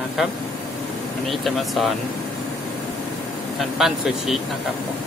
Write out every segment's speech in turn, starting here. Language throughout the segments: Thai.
นะครับวันนี้จะมาสอนการปั้นซูชินะครับผม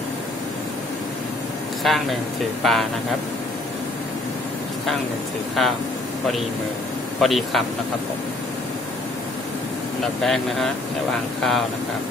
ข้างหนึ่งถือปลานะครับ ข้างหนึ่งถือข้าวพอดีมือพอดีคำนะครับผมนดับแรกนะฮะให้วางข้าวนะครับ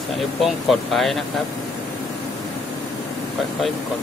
ใช้นิ้วโป้งกดไว้นะครับ ค่อยๆกด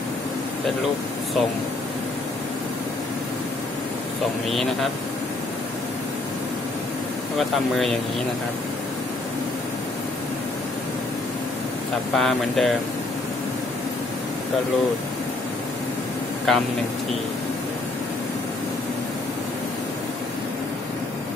เป็นรูปทรง ทรงนี้นะครับ แล้วก็ทำมืออย่างนี้นะครับจับปลาเหมือนเดิม ก็รูดกำหนึ่งที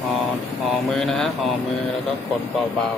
ห่อห่อมือนะฮะห่อมือแล้วก็กดเบา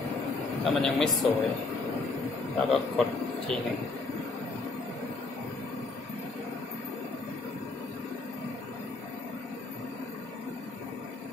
ๆ ถ้ามันยังไม่สวย แล้วก็กดทีหนึ่ง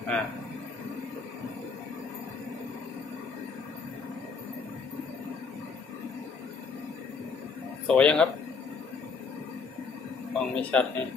อ่า สวยยังครับมองไม่ชัดนะ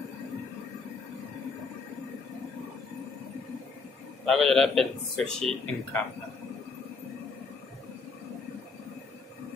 แล้วก็จะได้เป็นซูชิหนึ่งคำนะ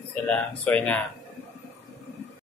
เสร็จแล้วสวยงาม